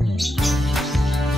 Música